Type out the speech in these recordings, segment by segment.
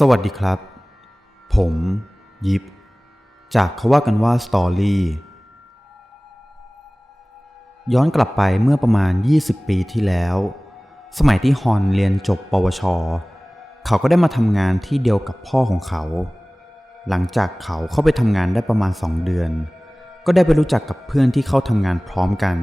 สวัสดีครับ ผม ยิปจากเขาว่ากันว่าสตอรี่ย้อนกลับไปเมื่อประมาณ 20 ปีที่แล้ว สมัยที่ฮอนเรียนจบปวช เขาก็ได้มาทำงานที่เดียวกับพ่อของเขา หลังจากเขาเข้าไปทำงานได้ประมาณ 2 เดือน ก็ได้ไปรู้จักกับเพื่อนที่เข้าทำงานพร้อมกัน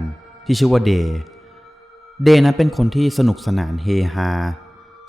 ที่ชื่อว่าเดย์เดย์นั้นเป็นคนที่สนุกสนานเฮฮา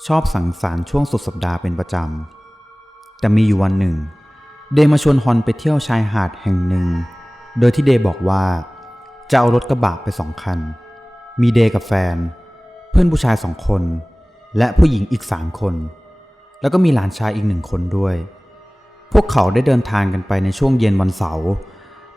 ชอบสังสรรค์ช่วงสุดสัปดาห์เป็นประจำ แต่มีอยู่วันหนึ่ง เดย์มาชวนฮอนไปเที่ยวชายหาดแห่งหนึ่ง โดยที่เดย์บอกว่าจะเอารถกระบะไปสองคัน มีเดย์กับแฟน เพื่อนผู้ชายสองคน และผู้หญิงอีกสามคน แล้วก็มีหลานชายอีกหนึ่งคนด้วย พวกเขาได้เดินทางกันไปในช่วงเย็นวันเสาร์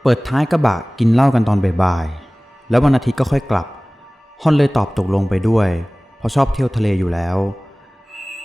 เปิดท้ายกระบะกินเหล้ากันตอนบ่ายๆแล้ววันอาทิตย์ก็ค่อยกลับฮอนเลยตอบตกลงไปด้วย เพราะชอบเที่ยวทะเลอยู่แล้ว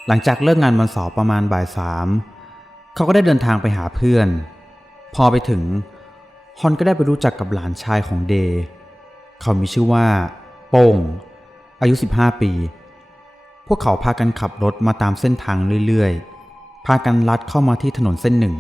หลังจากเลิกงานวันเสาร์ประมาณบ่ายสามเขาก็ได้เดินทางไปหาเพื่อน พอไปถึง ฮอนก็ได้ไปรู้จักกับหลานชายของเดย์เขามีชื่อว่า โป้ง อายุ 15 ปี พวกเขาพากันขับรถมาตามเส้นทางเรื่อยๆ พากันลัดเข้ามาที่ถนนเส้นหนึ่ง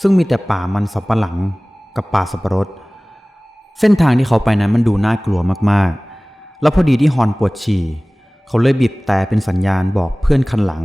ซึ่งมีแต่ป่ามันสำปะหลังกับป่าสับปะรด เส้นทางที่เขาไปนั้นมันดูน่ากลัวมากๆ แล้วพอดีที่ฮอนปวดฉี่ เขาเลยบีบแต่เป็นสัญญาณบอกเพื่อนคันหลัง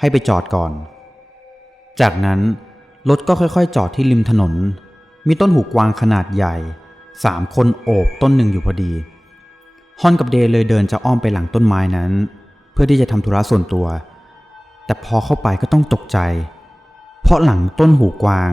ให้ไปจอดก่อน จากนั้นรถก็ค่อยๆ จอดที่ริมถนน มีต้นหูกวางขนาดใหญ่สามคนโอบต้นหนึ่งอยู่พอดีฮอนกับเดย์เลยเดินจะอ้อมไปหลังต้นไม้นั้น เพื่อที่จะทำธุระส่วนตัว แต่พอเข้าไปก็ต้องตกใจ เพราะหลังต้นหูกวาง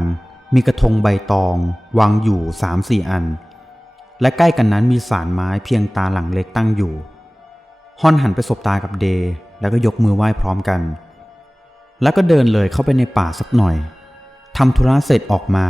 มีกระทงใบตอง วางอยู่สามสี่อัน และใกล้กันนั้นมีสารไม้เพียงตาหลังเล็กตั้งอยู่ ฮอนหันไปสบตากับเดย์แล้วก็ยกมือไหว้พร้อมกัน แล้วก็เดินเลยเข้าไปในป่าสักหน่อยทำธุระเสร็จออกมา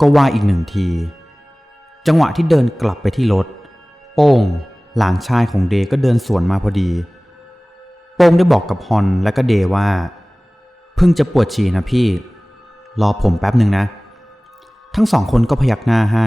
ก็ไหวอีกหนึ่งที จังหวะที่เดินกลับไปที่รถ โป้ง หลานชายของเดย์ก็เดินสวนมาพอดี โป้งได้บอกกับฮอนและก็เดย์ว่า เพิ่งจะปวดฉี่นะพี่ รอผมแป๊บหนึ่งนะ ทั้งสองคนก็พยักหน้าให้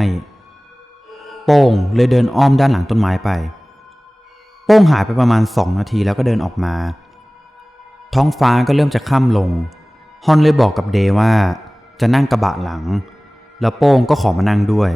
โป้งเลยเดินอ้อมด้านหลังต้นไม้ไป ป้งหายไปประมาณสองนาทีแล้วก็เดินออกมา ท้องฟ้าก็เริ่มจะค่ำลง ฮอนเลยบอกกับเดว่าจะนั่งกระบะหลัง แล้วโป้งก็ขอมานั่งด้วย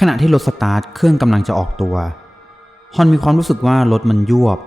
ขณะที่รถสตาร์ทเครื่องกำลังจะออกตัว ฮอนมีความรู้สึกว่ารถมันยวบ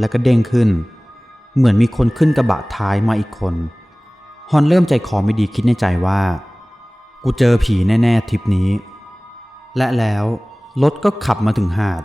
และก็เด้งขึ้น เหมือนมีคนขึ้นกระบะท้ายมาอีกคน ฮอนเริ่มใจคอไม่ดีคิดในใจว่า กูเจอผีแน่ ๆทริปนี้ และแล้วรถก็ขับมาถึงหาด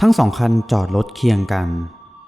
ทั้งสองคันจอดรถเคียงกัน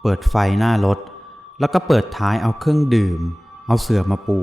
เปิดไฟหน้ารถ แล้วก็เปิดท้ายเอาเครื่องดื่ม เอาเสื่อมาปู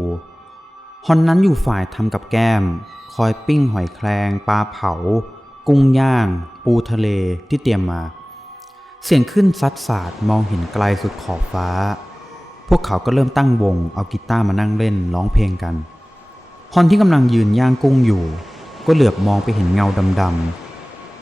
ฮอนนั้นอยู่ฝ่ายทำกับแก้ม คอยปิ้งหอยแครงปลาเผา กุ้งย่าง ปูทะเลที่เตรียมมา เสียงขึ้นซัดสาดมองเห็นไกลสุดขอบฟ้า พวกเขาก็เริ่มตั้งวง เอากีตาร์มานั่งเล่นร้องเพลงกันฮอนที่กำลังยืนย่างกุ้งอยู่ ก็เหลือบมองไปเห็นเงาดำๆ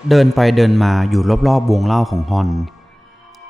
เดินไปเดินมาอยู่รอบๆวงเล่าของฮอน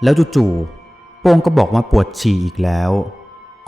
แล้วจู่ๆโป้งก็บอกว่าปวดฉี่อีกแล้ว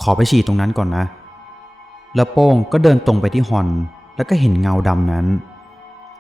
ขอไปฉี่ตรงนั้นก่อนนะ แล้วโป้งก็เดินตรงไปที่ฮอน แล้วก็เห็นเงาดำนั้น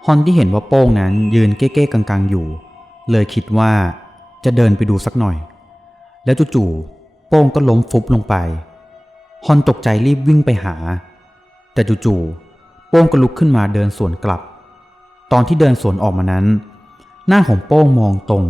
ฮอนที่เห็นว่าโป้งนั้นยืนเก้ๆกังๆอยู่ เลยคิดว่าจะเดินไปดูสักหน่อย แล้วจู่ๆโป้งก็ล้มฟุบลงไปฮอนตกใจรีบวิ่งไปหา แต่จู่ๆโป้งก็ลุกขึ้นมาเดินสวนกลับ ตอนที่เดินสวนออกมานั้น หน้าของโป้งมองตรง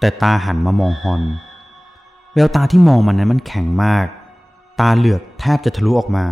แต่ตาหันมามองฮอน แววตาที่มองมันนั้นมันแข็งมาก ตาเหลือกแทบจะทะลุออกมา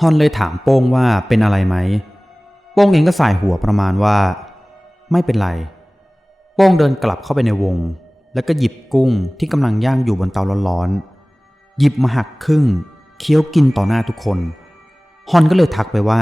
ฮอนเลยถามโป้งว่าเป็นอะไรไหม โป้งเองก็สายหัวประมาณว่า ไม่เป็นไร โป้งเดินกลับเข้าไปในวง แล้วก็หยิบกุ้งที่กำลังย่างอยู่บนเตาร้อนๆหยิบมาหักครึ่งเคี้ยวกินต่อหน้าทุกคนฮอนก็เลยทักไปว่า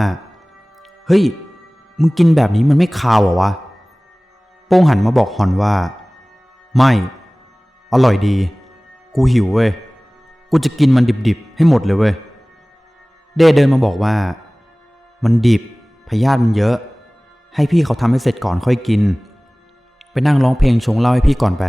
เฮ้ย มึงกินแบบนี้มันไม่คาวเหรอวะ โป้งหันมาบอกฮอนว่า ไม่ อร่อยดี กูหิวเว้ย กูจะกินมันดิบๆ ให้หมดเลยเว้ย เดเดินมาบอกว่า มันดิบพยาธิมันเยอะ ให้พี่เขาทำให้เสร็จก่อนค่อยกิน ไปนั่งร้องเพลงชงเหล้าให้พี่ก่อนไป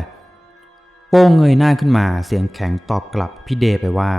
โป้งเงยหน้าขึ้นมาเสียงแข็งตอบกลับพี่เดไปว่า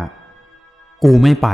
กูไม่ไป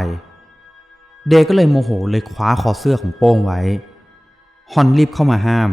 เดก็เลยโมโหเลยคว้าคอเสื้อของโป้งไว้ ฮอนรีบเข้ามาห้าม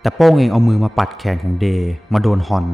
แต่โป้งเองเอามือมาปัดแขนของเดย์มาโดนฮอน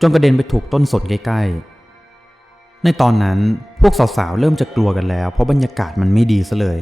จนกระเด็นไปถูกต้นสนใกล้ๆ ในตอนนั้นพวกสาวๆ เริ่มจะกลัวกันแล้ว เพราะบรรยากาศมันไม่ดีซะเลย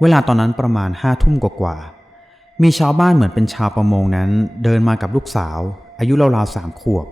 เวลาตอนนั้นประมาณห้าทุ่มกว่าๆ มีชาวบ้านเหมือนเป็นชาวประมงนั้น เดินมากับลูกสาว อายุราวๆสามขวบ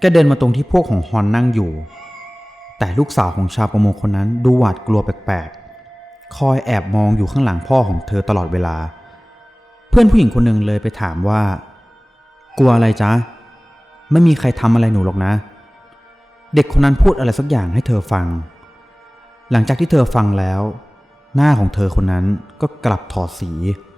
แกเดินมาตรงที่พวกของฮอนนั่งอยู่ แต่ลูกสาวของชาวประมงคนนั้นดูหวาดกลัวแปลกๆ คอยแอบมองอยู่ข้างหลังพ่อของเธอตลอดเวลา พื่อนผู้หญิงคนหนึ่งเลยไปถามว่า กลัวอะไรจ๊ะ ไม่มีใครทำอะไรหนูหรอกนะ เด็กคนนั้นพูดอะไรสักอย่างให้เธอฟัง หลังจากที่เธอฟังแล้ว หน้าของเธอคนนั้นก็กลับถอดสี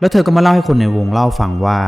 แล้วเธอก็มาเล่าให้คนในวงเล่าฟังว่า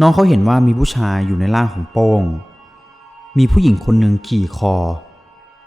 น้องเขาเห็นว่ามีผู้ชายอยู่ในร่างของโป้ง มีผู้หญิงคนหนึ่งขี่คอ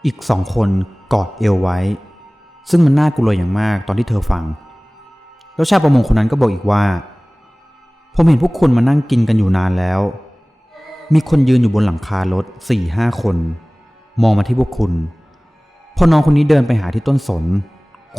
อีกสองคนกอดเอวไว้ ซึ่งมันน่ากลัวอย่างมากตอนที่เธอฟัง แล้วชายประมงคนนั้นก็บอกอีกว่า ผมเห็นพวกคุณมานั่งกินกันอยู่นานแล้ว มีคนยืนอยู่บนหลังคารถสี่ห้าคน มองมาที่พวกคุณ พอน้องคนนี้เดินไปหาที่ต้นสน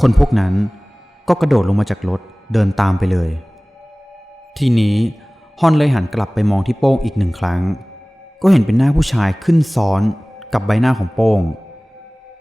คนพวกนั้นก็กระโดดลงมาจากรถเดินตามไปเลย ทีนี้ฮอนเลยหันกลับไปมองที่โป้งอีกหนึ่งครั้ง ก็เห็นเป็นหน้าผู้ชายขึ้นซ้อนกับใบหน้าของโป้ง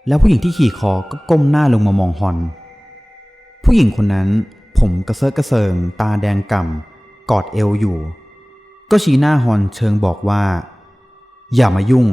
แล้วผู้หญิงที่ขี่คอก็ก้มหน้าลงมามองฮอน ผู้หญิงคนนั้น ผมกระเซาะกระเซิง ตาแดงก่ำกอดเอวอยู่ ก็ชี้หน้าฮอนเชิงบอกว่า อย่ามายุ่ง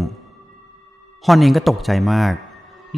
ฮอนเองก็ตกใจมาก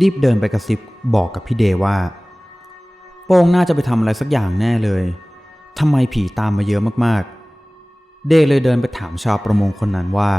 รีบเดินไปกระซิบบอกกับพี่เดว่า โป้งน่าจะไปทำอะไรสักอย่างแน่เลยทำไมผีตามมาเยอะมากๆ เดเลยเดินไปถามชาวประมงคนนั้นว่า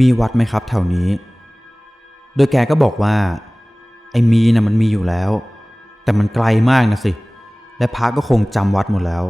มีวัดไหมครับแถวนี้ โดยแกก็บอกว่า ไอ้มีนะ่ะมันมีอยู่แล้ว แต่มันไกลมากนะสิ และพระก็คงจำวัดหมดแล้ว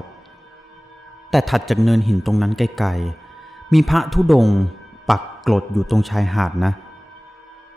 แต่ถัดจากเนินหินตรงนั้นไกลๆ มีพระธุดงปักกลดอยู่ตรงชายหาดนะ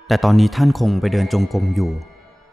แต่ตอนนี้ท่านคงไปเดินจงกรมอยู่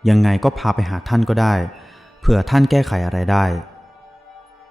ยังไงก็พาไปหาท่านก็ได้ เผื่อท่านแก้ไขอะไรได้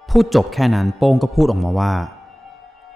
พูดจบแค่นั้นโป้งก็พูดออกมาว่า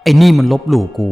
ไอ้นี่มันลบหลู่กู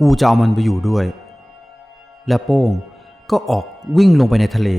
กูจะเอามันไปอยู่ด้วย และโป้งก็ออกวิ่งลงไปในทะเล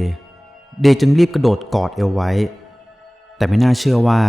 เดย์จึงรีบกระโดดกอดเอวไว้ แต่ไม่น่าเชื่อว่า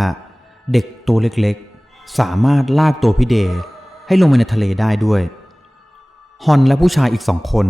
เด็กตัวเล็กๆ สามารถลากตัวพี่เดย์ให้ลงไปในทะเลได้ด้วย ฮอนและผู้ชายอีกสองคน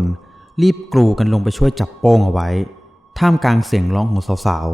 รีบกรูกันลงไปช่วยจับโป้งเอาไว้ ท่ามกลางเสียงร้องของสาว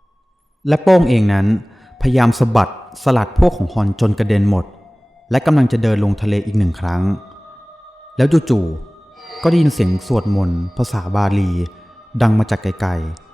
ๆ และโป้งเองนั้น พยายามสะบัดสลัดพวกของฮอนจนกระเด็นหมด และกำลังจะเดินลงทะเลอีกหนึ่งครั้ง แล้วจู่ๆก็ได้ยินเสียงสวดมนต์ภาษาบาลี ดังมาจากไกลๆ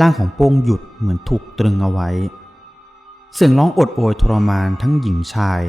ร่างของโป้งหยุดเหมือนถูกตรึงเอาไว้ เสียงร้องอดโอยทรมานทั้งหญิงชาย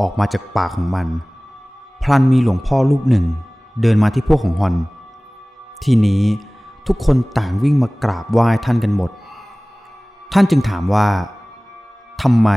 ออกมาจากปากของมัน พลันมีหลวงพ่อรูปหนึ่ง เดินมาที่พวกของฮอน ทีนี้ทุกคนต่างวิ่งมากราบไหว้ท่านกันหมด ท่านจึงถามว่าทำไม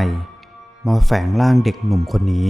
มาแฝงร่างเด็กหนุ่มคนนี้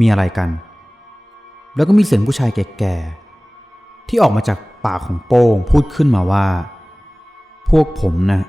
มีอะไรกัน แล้วก็มีเสียงผู้ชายแก่ๆที่ออกมาจากปากของโป้งพูดขึ้นมาว่า พวกผมนะ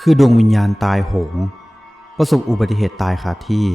คือดวงวิญญาณตายโหง ประสบอุบัติเหตุตายคาที่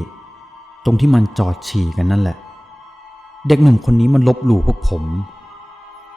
ตรงที่มันจอดฉี่กันนั่นแหละ เด็กหนุ่มคนนี้มันลบหลู่พวกผม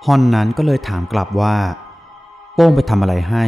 ฮอนนั้นก็เลยถามกลับว่า โป้งไปทำอะไรให้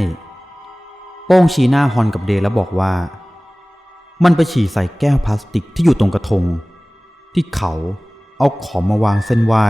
โป้งชี้หน้าฮอนกับเดแล้วบอกว่า มันไปฉี่ใส่แก้วพลาสติกที่อยู่ตรงกระทง ที่เขาเอาของมาวางเส้นไหว้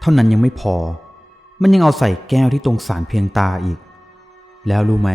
เท่านั้นยังไม่พอ มันยังเอาใส่แก้วที่ตรงสารเพียงตาอีก แล้วรู้ไหม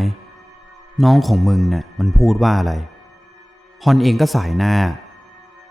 น้องของมึงเนี่ยมันพูดว่าอะไร ฮอนเองก็สายหน้า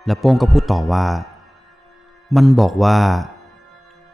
แล้วโป้งก็พูดต่อว่า มันบอกว่า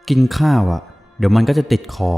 กินข้าวอะ่ะ เดี๋ยวมันก็จะติดคอ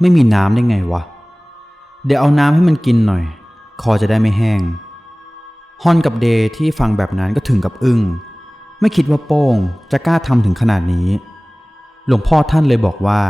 ไม่มีน้ำได้ไงวะ เดี๋ยวเอาน้ำให้มันกินหน่อย คอจะได้ไม่แห้ง ฮอนกับเดที่ฟังแบบนั้นก็ถึงกับอึง้ง ไม่คิดว่าโป้งจะกล้าทำถึงขนาดนี้ หลวงพ่อท่านเลยบอกว่า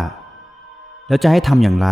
แล้วจะให้ทำอย่างไร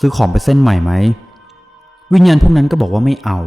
ซื้อของไปเส้นใหม่ไหม วิญญาณพวกนั้นก็บอกว่าไม่เอา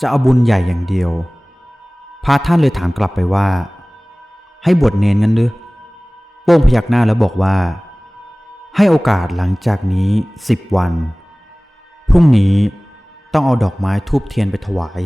จะเอาบุญใหญ่อย่างเดียว พระท่านเลยถามกลับไปว่า ให้บวชเนนงั้นหรือโป้งพยักหน้าแล้วบอกว่า ให้โอกาสหลังจากนี้สิบวัน พรุ่งนี้ต้องเอาดอกไม้ทูบเทียนไปถวาย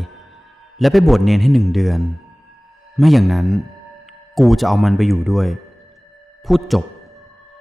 และไปบวชเนนให้หนึ่งเดือน ไม่อย่างนั้นกูจะเอามันไปอยู่ด้วย พูดจบ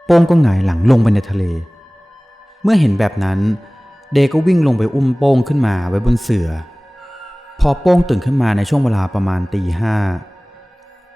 โป้งก็หงายหลังลงไปในทะเล เมื่อเห็นแบบนั้น เดก็วิ่งลงไปอุ้มโป้งขึ้นมาไว้บนเสือ พอโป้งตื่นขึ้นมาในช่วงเวลาประมาณตีห้า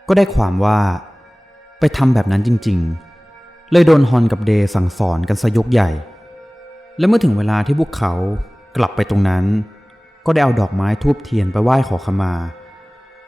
ก็ได้ความว่า ไปทำแบบนั้นจริง ๆ เลยโดนฮอนกับเดย์สั่งสอนกันซะยกใหญ่ และเมื่อถึงเวลาที่พวกเขากลับไปตรงนั้น ก็ได้เอาดอกไม้ทูบเทียนไปไหว้ขอขมา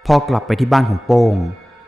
พอกลับไปที่บ้านของโป้ง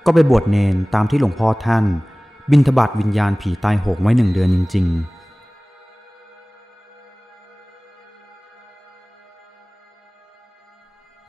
ก็ไปบวชเนนตามที่หลวงพ่อท่าน บินทบาทวิญญาณผีตายโหงไว้หนึ่งเดือนจริง ๆ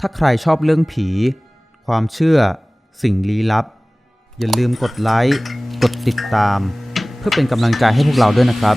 ถ้าใครชอบเรื่องผี ความเชื่อ สิ่งลี้ลับ อย่าลืมกดไลค์ กดติดตาม เพื่อเป็นกำลังใจให้พวกเราด้วยนะครับ